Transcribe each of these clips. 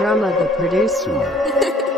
drum of the producer.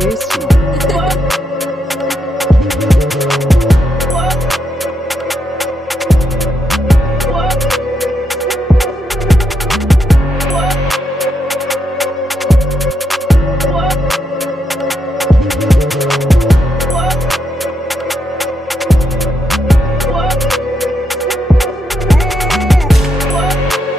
You.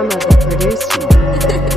drama that produced producer.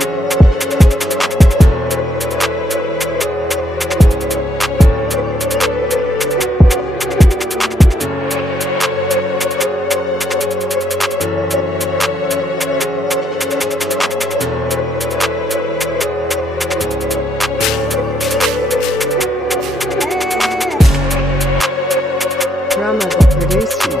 drama will produce you.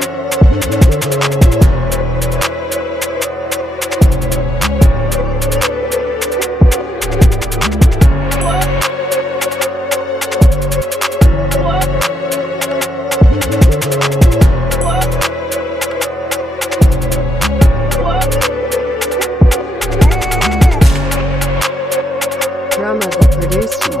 drama that produced you.